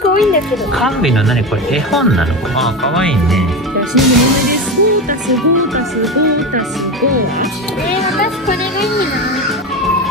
可愛いんだけど。カンビの何これ？絵本なのあーかわいいね。私の名前です。5たす5たす5たす5はえー、私これがいいな。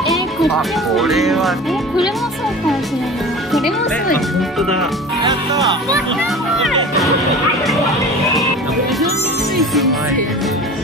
えー、こっちあこれはえこれもそうかもしれない。これもそう本当だ。やった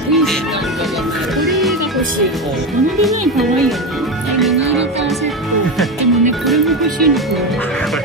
いいしなんかこれが欲しい。このデザイン可愛いよねえミニールパンセット。でもねこれも欲しいのかこれ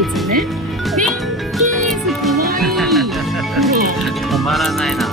色鉛筆ね。ペンケース可愛い。ほ ら止まらないな。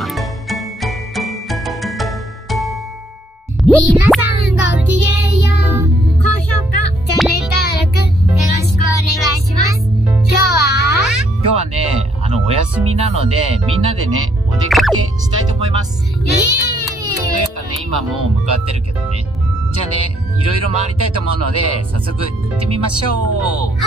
回りたいと思うので早速行ってみましょおー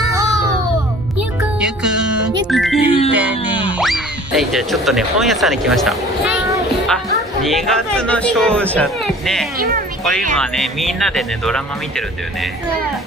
ゆうくゆうくん。ゆうくはいじゃあちょっとね本屋さんに来ました。あ2月の勝者ね。これ今ねみんなでねドラマ見てるんだよね。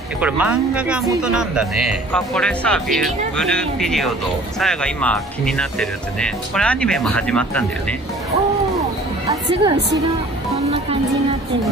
でこれ漫画が元なんだね。あこれさビュブルーピリオド。さやが今気になってるやつね。これアニメも始まったんだよね。おー。あすごい後ろこんな感じになってる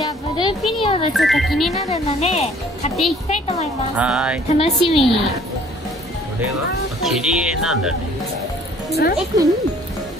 じゃあブルーピリオドちょっと気になるので買っていきたいと思いまはーい。す楽しみ。これは？切り絵なんだね。えこ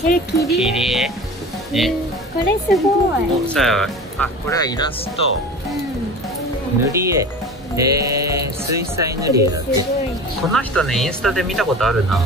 れえ切切り絵？ね。これすごい。おさやあこれはイラスト。うん。塗り絵。えー、水彩塗り絵だすってごこの人ねインスタで見たことあるな。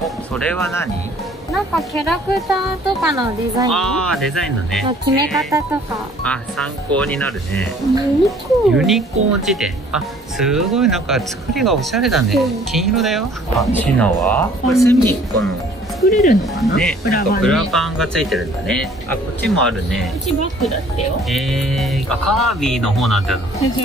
おそれは何？いなんかキャラクターとかのデザイン？ああデザインのね。の決め方とか。あ参考になるね。ユニコユニコーン辞典あすごいなんか作りがおしゃれだね。うん。金色だよ。あシナは？これセミコの。作れるのかな？ねプラバンなんかプラねパンがついてるんだね。あこっちもあるね。うちバッグだってよ。えー、あカービィの方なんだよ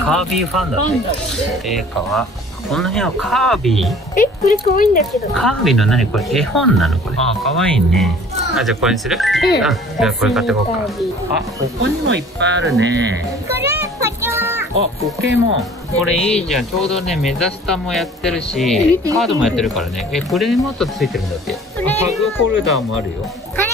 カービィファンだねパンダって映画はこの辺はカービィ。えこれ可愛いんだけど。カービィの何？これ絵本なの？これ。あーかわいいね。あじゃあこれにする？うん。あじゃあこれ買ってこうか。あここにもいっぱいあるね。これこっちは。あポケモンこれいいじゃん。ちょうどねメザスタもやってるしカードもやってるからね。えプレイモードついてるんだってあタグホルダーもあるよ。これに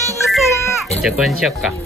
えじゃあこれにしよっか。する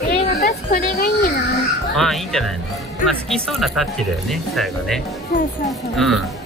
えー、私これがいいな。ああいいんじゃないの？まあ好きそうなタッチだよね最後ね。そうそうそう。うん。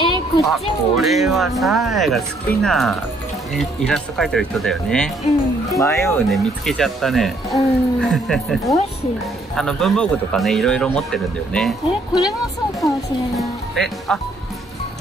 えー、こあっちも。これはサーヤが好きなえイラスト描いてる人だよね。うん。迷うね見つけちゃったね。うん。あの文房具とかねいろいろ持ってるんだよね。えこれもそうかもしれない。えあ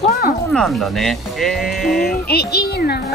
わそうなんだね。へええいいな、迷っ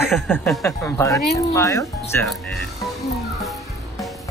ちゃうね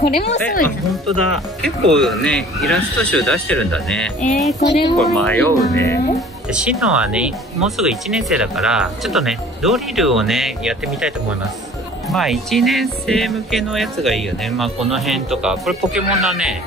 これもそうえあや本当だ。結構ねイラスト集出してるんだね。えー、これもこれ迷うね。シノはねもうすぐ1年生だからちょっとねドリルをねやってみたいと思います。まあ1年生向けのやつがいいよね。まあこの辺とか。これポケモンだね。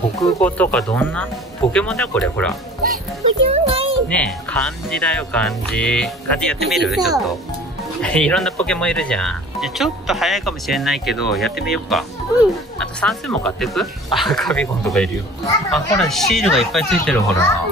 国語とかどんな？ポケモンだよこれほら。ポケモンがいい。ねえ漢字だよ漢字。漢字やってみる？ちょっと いろんなポケモンいるじゃん。でちょっと早いかもしれないけどやってみようか。うん。あと算数も買っていく？あカビゴンとかいるよ。あほらシールがいっぱいついてるほら。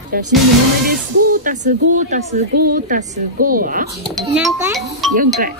私の名前です。5たす5たす5たす5は何回？4回。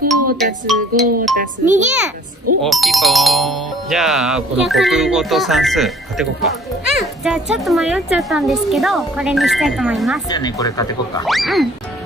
5たす5たす20おお？ピコーンじゃあこの国語と算数。買っていこうかじゃあちょっと迷っちゃったんですけどこれにしたいと思います。じゃあねこれ買っていこうか。うん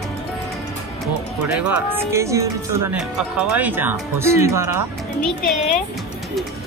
おこれはスケジュール帳だね。あ可愛いじゃん。星柄、見て。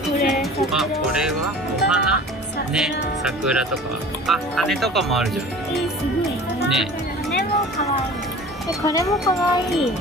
これあこれはお花。ね桜とか。あ羽とかもあるじゃん。えー、すごい。ね。これも可愛い。えこれも可愛い。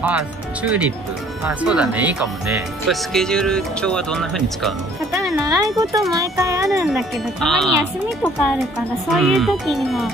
あチューリップ。あそうだね。いいかもね。これスケジュール帳はどんな風に使うの？例えば習い事毎回あるんだけどたまに休みとかあるからそういう時にも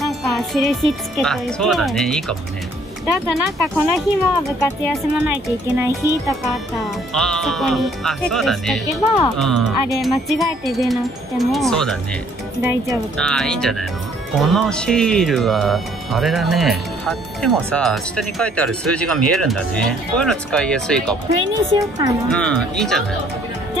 なんか印つけあといて、そうだね。いいかもねであとなんかこの日は部活休まないといけない日とかあったらそこにチェックしとけねば、うん。あれ間違えて出なくてもそうだね。大丈夫かな。ああいいんじゃないの？このシールはあれだね。貼ってもさ下に書いてある数字が見えるんだね。こういうの使いやすいかも。これにしようかな、うんいいじゃないじ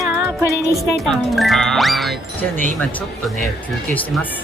ゃあこれにしたいと思います。はーい。じゃあね今ちょっとね休憩してます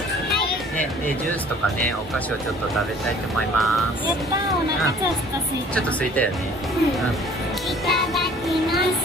でジュースとかねお菓子をちょっと食べたいと思います。やったーお腹ちょっとすいた。ちょっと空いたよね。うん。いうん。ただきます。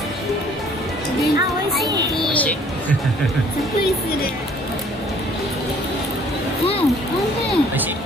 あ、美味しい。美味しい。さっくりする。うん、うん、美味しい。う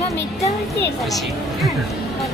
ん。わ、めっちゃ美味しい美味しい。うん、も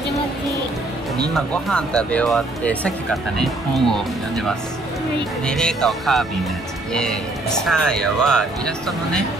ちもち今ご飯食べ終わってさっき買ったね本を読んでます。はい。ねレイカはカービィのやつ。でサーヤはイラストのね画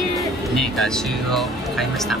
集ね画集を買いましたは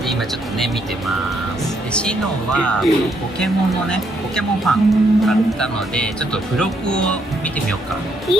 いで今ちょっとね見てますでシノはこのポケモンのねポケモンファン買ったのでちょっと付録を見てみようかい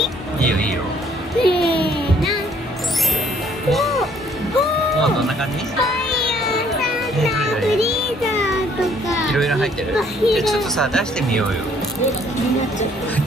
いいよいいよせーのおおもうどんな感じファイヤーサンタフリーザーとかいろいろ入ってるじゃちょっとさ出してみようよ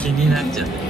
気になっちゃうどんなのか見た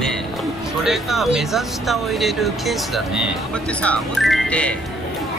ねえそれが目指したを入れるケースだね。こうやってさ持って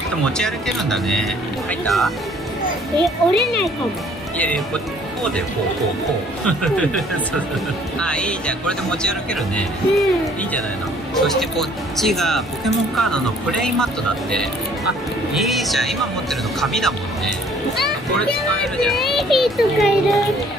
ちょっと持ち歩けるんだね。入った？え、折れないかも。いやいやここうこうこうそう。あいいじゃん。これで持ち歩けるね。うん。いいんじゃないの？そしてこっちがポケモンカードのプレイマットだって。あいいじゃん。今持ってるの紙だもんね。これ使えるじゃん。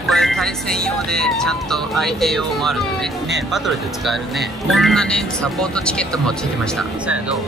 これ対戦用でちゃんと相手用もあるんでね。ねバトルで使えるね。こんなねサポートチケットもついてました。さあどう？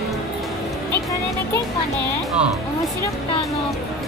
え、これね、結構ねう面白くてあの一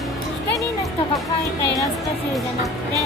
人の人が描いたイラスト集じゃなくて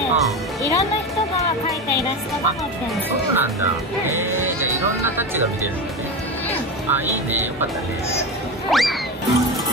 いろんな人が描いたイラストが載ってるんですそうなんだ。へえじゃあいろんなタッチが見てるんだね。あいいね。よかったね。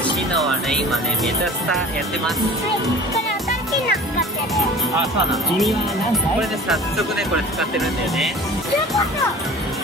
シノはね今ねメタスタやってます。はい、これ新しいの使ってる。あそうなの君は何歳？これで早速ねこれ使ってるんだよね。そういうこと。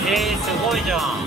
えー、すごいじゃん。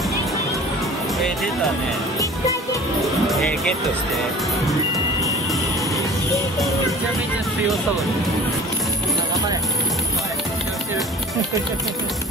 えー、出たね。えー、ゲットして。めゃめちゃ強そう頑張れ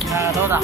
さあどうだ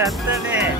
やった、ね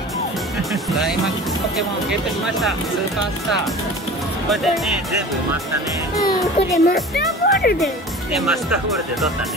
ポケモンゲットしましたスー。パー。スター。これでね全部埋まったねうん、これマスター。ボー。ルですでマスターボールで取ったね。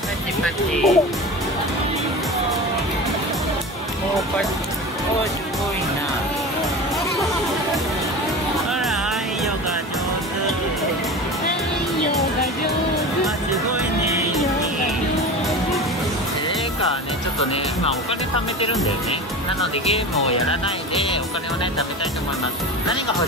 パチパチ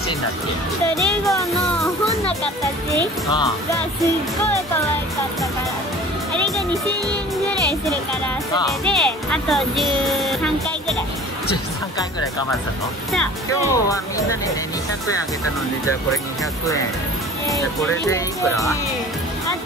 しいんだっけ手レゴの本の形があすっごい可愛かったからあれが2000円ぐらいするからそれであと13回ぐらい。13回ぐらい我慢するの？さあ今日はみんなにね200円あげたのでじゃあこれ200円。じゃあこれでいくら？あ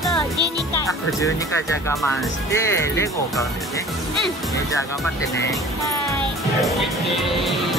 と12回。あと12回じゃあ我慢してレゴを買うんだよね。うん。えじゃあ頑張ってね。は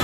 あ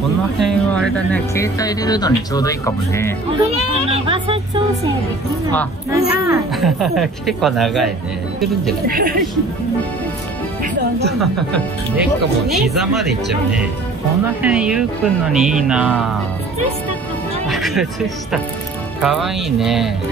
この辺はあれだね携帯入れるのにちょうどいいかもね。いこれ長さ調整あ。長い。結構長いね。いけるんじゃないねっかもう膝までいっちゃうね。この辺ゆうくんのにいいな。靴下かわいいね。う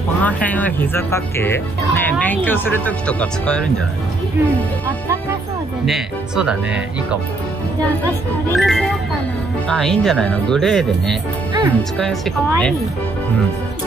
ん。この辺は膝掛け？ね勉強する時とか使えるんじゃないうん。あったかそうでね。そうだね。いいかも。じゃあ私これにしようかな。あいいんじゃないの？グレーでね。うん。うん使いやすいかもね。かわい。いうん。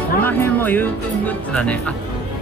この辺もゆうくんグッズだね。あ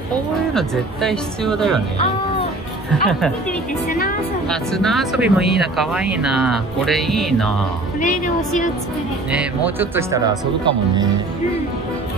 こういうの絶対必要だよね。あー。あ見て見て砂遊び。あ砂遊びもいいな。可愛いな。これいいな。これでお城作れる。ねもうちょっとしたら遊ぶかもね。うん。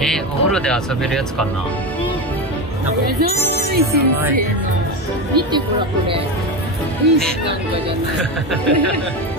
えお風呂で遊べるやつかな？なんかデザイン先生。見てほらこれいいしなんかじゃない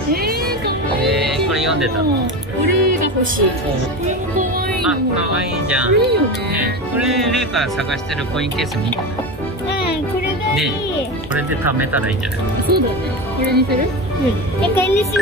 えー、かわいいえー、これ読んでたのこれが欲しいおかわいいあ、可愛いじゃん。これいいよね。ね、これレイカ探してるコインケースにうん、これがいい。これで貯めたらいいんじゃないそうだね。これにする？うん。で、これにします。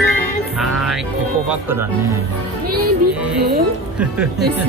はーい、エコバッグだね。えー、ビッグですよ。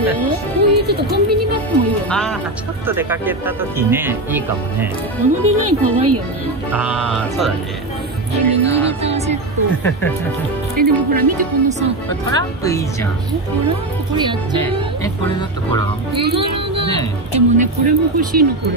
こういうちょっとコンビニバッグもいいよね。ああ、ちょっと出かけた時ね、いいかもね。このデザイン可愛いよね。ああ、そうだね。え、ミニレターセット。え、でもほら見てこのさ、トランプいいじゃん。これこれやっちゃねう、え、これだってほら。なるほど。ねでもね、これも欲しいの、これ。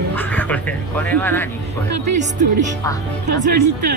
これ、これは何？これ。タペストリー。あ、飾りたい。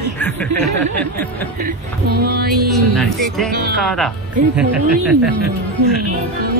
かわいい。何？ステッカーだ。え、かわいいな。ほら、か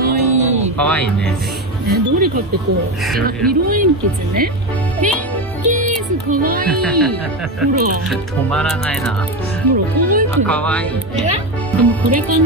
わいい。かわいいね。え、どれ買ってこう？あ色鉛筆ね。ペンケースかわいい。ほら、止まらないな。ほら、かわい？あ、くかいいね。いでもこれかな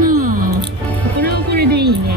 これはこれでいいね。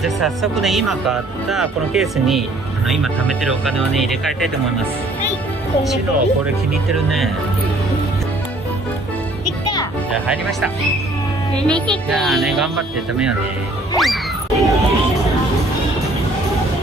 じゃあ早速ね、今買ったこのケースに、あの今貯めてるお金をね、入れ替えたいと思います。はい。シド、これ気に入ってるね。できた。じゃあ入りました。ねねけじゃあね、頑張って貯めようね。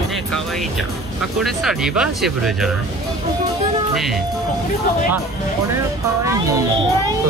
ねかわいいじゃん。あ、これさ、リバーシブルじゃない？ねえ。あ、これはか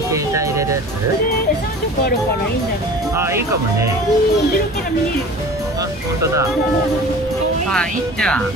わいいね。時計台入れるやつえ、3色あるからいいんじゃない？あ、いいかもね。後ろから見える。あ、本当だ。あ、いいじゃん。あ、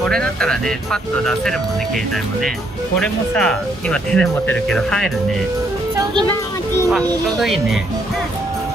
これだったらね、パッと出せるもんね、携帯もね。これもさ、今手で持ってるけど入るね。ちょうど持ちあ、にちょうどいいね。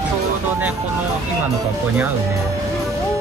ちょうどね、この今の格好に合うね。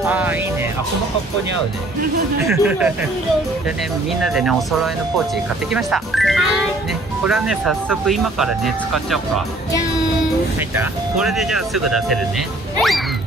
ああ、いいね。あ、この格好に合うね。でね、みんなでね、お揃いのポーチ買ってきました。はね、これはね、早速今からね、使っちゃおうか。い。じゃーん。入ったこれでじゃあすぐ出せるね。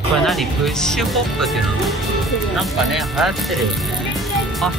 うん。これ何？プッシュポップっていうの？なんかね、流行ってるよね。あ、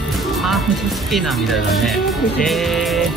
ハンドスピナーみたいだね。へえ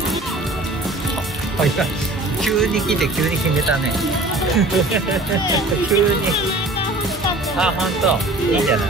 ー。あ、いや、急に来て急に決めたね。急に。あ、ほんと。いいんじゃない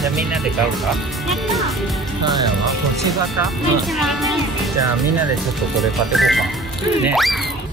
じゃあみんなで買うかはい、星型うん。じゃあみんなでちょっとこれ買ってこうか。ね。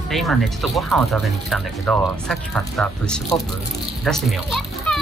で今ねちょっとご飯を食べに来たんだけどさっき買ったプッシュポップ出してみようか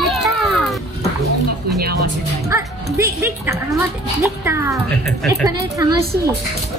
やった音楽に合わせない。ー。あ、で、できた。あ、待って。できた。え、これ楽しい。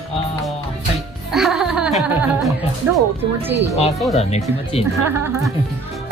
あはい どう？気持ちいい？あそうだね気持ちいいね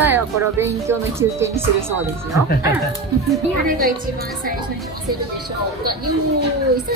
タイはこれを勉強の休憩にするそうですよ。誰が一番最初に押せるでしょうか。よーい、スタ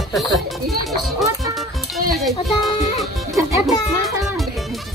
ート。意外としまった。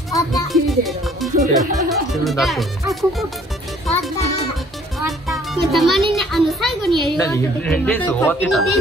ああ、ここ。あった。あった。これたまにね、あの、最後にやり何レレース終わってたの？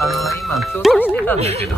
あの今通過してたんだけど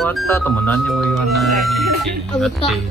終わった後も何にも言わない。になっている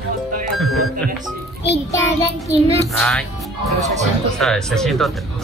いただきます。はい。これさ写真撮ってるの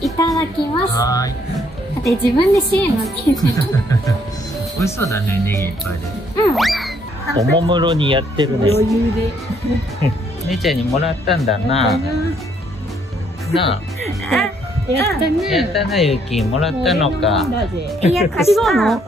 い。ただきます。はだって自分で CM っていうーい美味しそうだねネギいっぱいで。うん。おもむろにやってるね。余裕で。姉ちゃんにもらったんだな。なやったあやっね。たなゆきもらったのか。いや、貸した。違うの？え？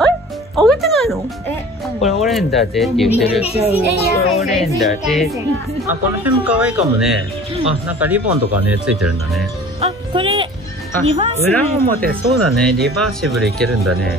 あげてないの？え、これオレンダぜって言ってる。これオレンあこの辺も可愛いかもね。あなんかリボンとかねついてるんだね。あ、これ、あリバーシブル。裏表。そうだね。リバーシブルいけるんだね。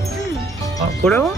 あこれは？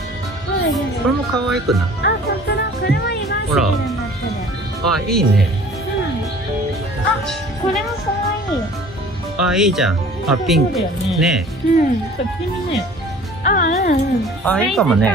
これも可愛くない？あ、本当だ。これもリバーシブルになってる。あいいね。うん。あ、これも可愛い。あいいじゃん。あピンク。そうだよね。ね。うん。君ね。あ、うんうん。あいいかもね。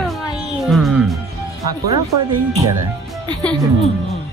うんうん。あこれはこれでいいんじゃない？うん。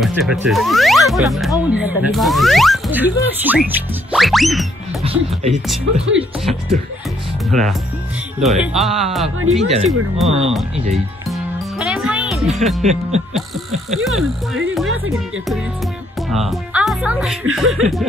待ち待ちほら、青になったリバーシリバーシ一応ほらどれあああいいん。じゃないうん。うん。いいじゃん。いいこれもいいね。今のあれで紫の逆のやああ、そんな。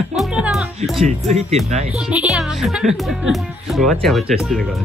本当だ。あ気づいてない。しいや、わかんない。わちゃわちゃしてるから。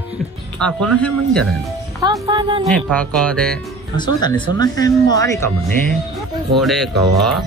あこの辺もいいんじゃないの？パーパーだね。ねパーカーで。あそうだね。その辺もありかもね。これかは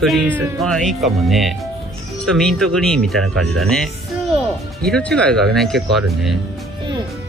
プリンス。あいいかもね。ちょっとミントグリーンみたいな感じだね。そう。色違いがね結構あるね。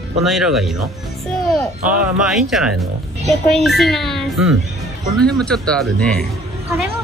うん。この色がいいの？そう。ああまあいいんじゃないの？でこれにします。うん。この辺もちょっとあるね。これも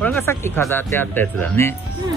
これがさっき飾ってあったやつだね。うん。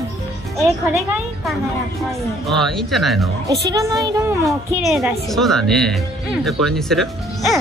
えー、これがいいかなやっぱり。ああいいんじゃないの？後ろの色も綺麗だし。そうだね、うん。じゃあこれにする？う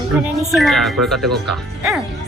んこれにしじゃますあこれ買ってこうか。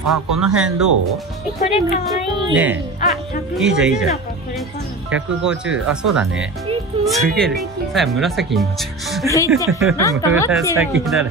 うん。あこの辺どう？えこれ可愛いねあいいじゃんいいじゃん。150だからこれかな。150あそうだね。すげえ。さや紫になっちゃめっちゃなんか持ってる紫だら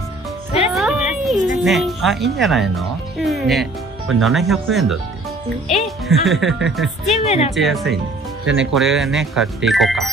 紫紫ね。あいいんじゃないの？うん。ね。これ700円だってえあ七分だめっちゃ安いね。じゃあねこれね買っていこうか、ね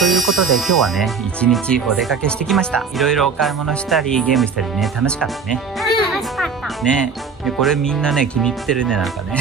ということで今日はね一日お出かけしてきました。いろいろお買い物したりゲームしたりね楽しかったね。うん楽しかった。ね。でこれみんなね気に入ってるねなんかね。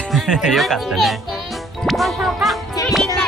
よかったね。高評価、チューリング、チ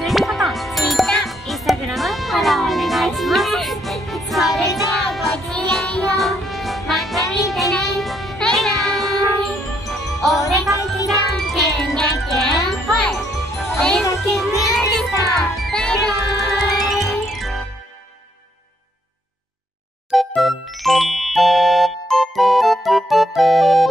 ューリングボタン、ツイッター、インスタグラム、フォローお願いします。それじゃあ